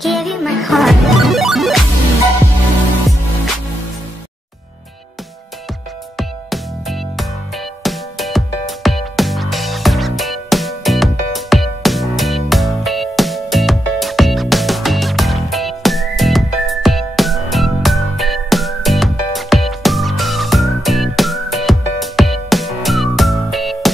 Give you my heart.